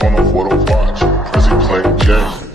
Turn off what I watch, prison playing games.